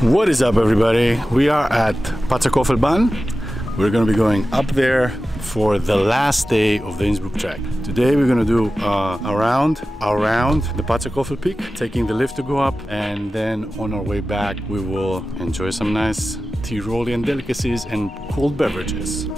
What is up everybody? We are at Patscherkofelbahn. We're gonna be going up there for the last day of the Innsbruck trek. Today we're gonna do uh, around around the Patscherkofel peak, taking the lift to go up and then on our way back we will enjoy some nice Tyrolean delicacies and cold beverages.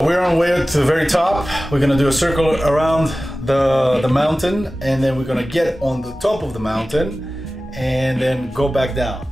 We're on way to the very top. We're gonna do a circle around the, the mountain and then we're gonna get on the top of the mountain and then go back down.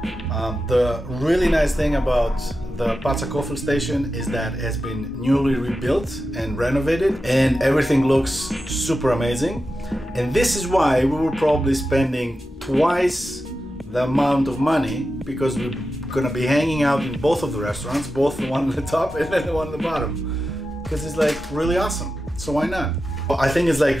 Um, the really nice thing about the Patscherkofel station is that it has been newly rebuilt and renovated and everything looks super amazing. And this is why we were probably spending twice the amount of money because we're gonna be hanging out in both of the restaurants, both the one on the top and then the one on the bottom because it's like really awesome. So why not? I think it's like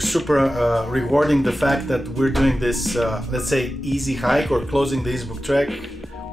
super uh, rewarding the fact that we're doing this, uh, let's say, easy hike or closing the Innsbruck trek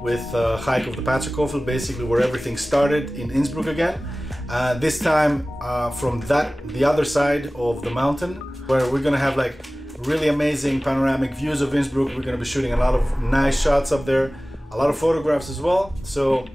with a hike of the Patscherkofel, basically where everything started in Innsbruck again. Uh, this time uh, from that, the other side of the mountain, where we're gonna have like really amazing panoramic views of Innsbruck. We're gonna be shooting a lot of nice shots up there, a lot of photographs as well. So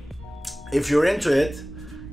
if you're into it,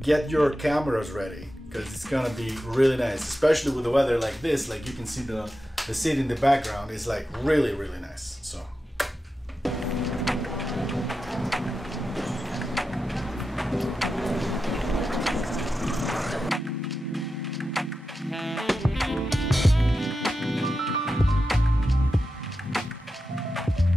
get your cameras ready because it's gonna be really nice, especially with the weather like this. Like you can see the the city in the background is like really really nice. So.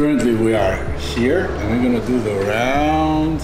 Currently we are here and we're gonna do the round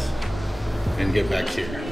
and get back here.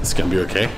It's gonna be okay.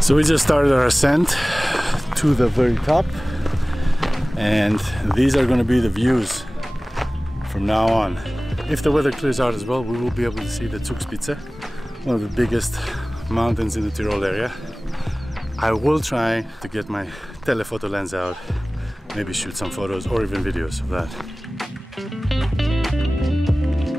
So we just started our ascent to the very top and these are gonna be the views from now on. If the weather clears out as well, we will be able to see the Zugspitze, one of the biggest mountains in the Tyrol area. I will try to get my telephoto lens out, maybe shoot some photos or even videos of that.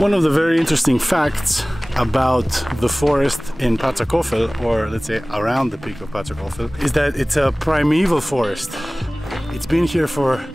One of the very interesting facts about the forest in Patscherkofel, or let's say around the peak of Patscherkofel, is that it's a primeval forest. It's been here for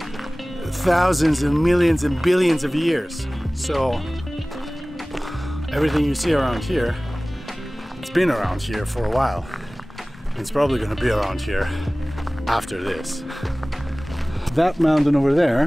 thousands and millions and billions of years. So everything you see around here, it's been around here for a while. It's probably gonna be around here after this. That mountain over there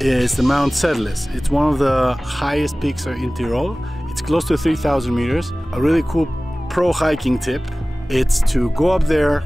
is the Mount Serles. It's one of the highest peaks in Tyrol. It's close to 3,000 meters. A really cool pro hiking tip, it's to go up there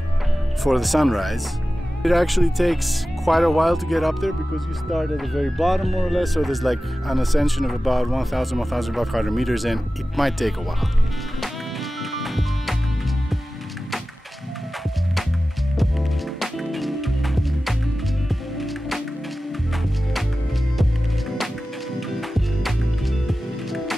for the sunrise. It actually takes quite a while to get up there because you start at the very bottom more or less. So there's like an ascension of about 1,000, 1,500 meters and it might take a while.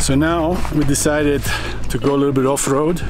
So now we decided to go a little bit off-road.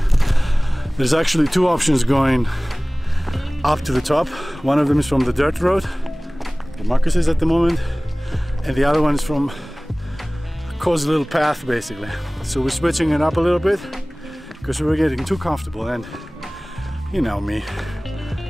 There's actually two options going up to the top. One of them is from the dirt road, where Marcus is at the moment, and the other one is from a cozy little path basically. So we're switching it up a little bit because we were getting too comfortable and you know me,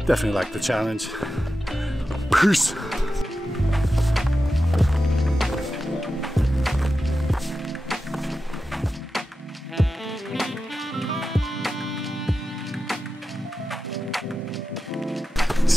definitely like the challenge. Peace.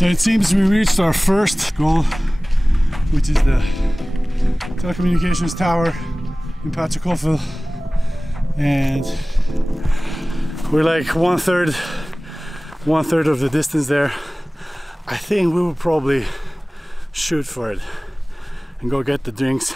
So it seems we reached our first goal, which is the telecommunications tower in Patscherkofel. And We're like one third, one third of the distance there. I think we will probably shoot for it and go get the drinks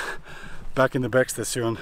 back in the back station.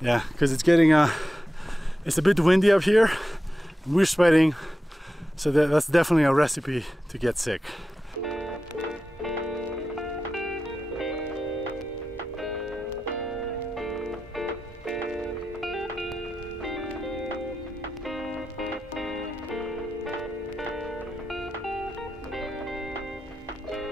Yeah, because it's getting uh, it's a bit windy up here. We're sweating, so that, that's definitely a recipe to get sick.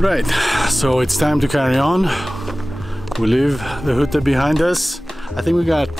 Right, so it's time to carry on. We leave the Hütte behind us. I think we got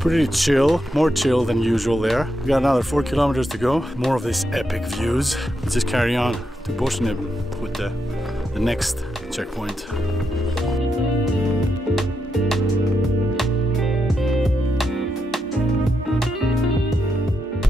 pretty chill, more chill than usual there. We got another four kilometers to go. More of these epic views. Let's just carry on to Boscheben Hütte, the next checkpoint.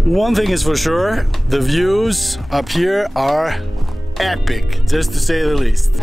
One thing is for sure, the views up here are epic, just to say the least.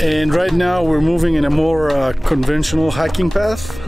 And right now we're moving in a more uh, conventional hiking path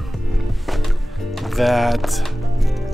that,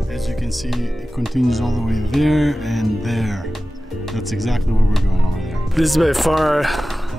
as you can see, it continues all the way there and there. That's exactly where we're going over there. This is by far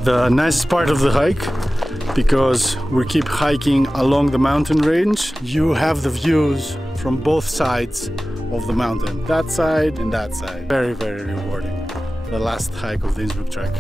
the nicest part of the hike because we keep hiking along the mountain range. You have the views from both sides of the mountain, that side and that side. Very, very rewarding the last hike of the Innsbruck trek.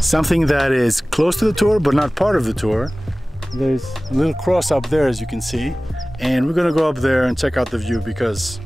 Something that is close to the tour but not part of the tour. There's a little cross up there as you can see and we're gonna go up there and check out the view because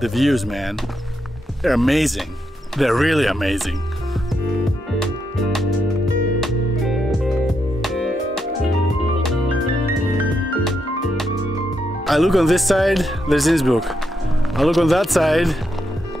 the views man, they're amazing. They're really amazing. I look on this side, there's Innsbruck. I look on that side,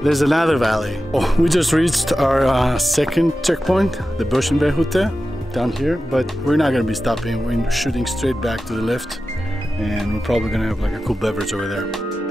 there's another valley. Oh, we just reached our uh, second checkpoint, the Boschebenhütte, down here, but we're not gonna be stopping. We're shooting straight back to the left, and we're probably gonna have like a cool beverage over there.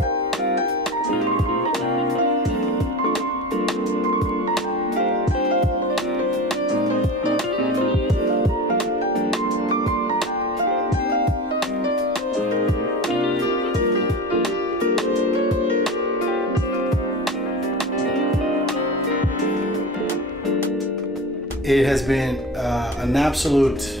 It has been uh, an absolute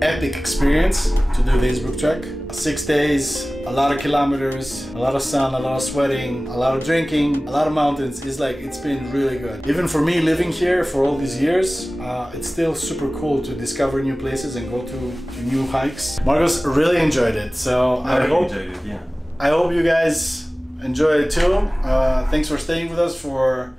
epic experience to do the Innsbruck trek. Six days, a lot of kilometers, a lot of sun, a lot of sweating, a lot of drinking, a lot of mountains. It's like, it's been really good. Even for me living here for all these years, uh, it's still super cool to discover new places and go to, to new hikes. Marcos really enjoyed it. So I, I hope, enjoyed it, yeah. I hope you guys enjoy it too. Uh, thanks for staying with us for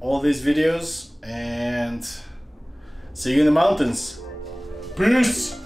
all these videos and See you in the mountains. Peace.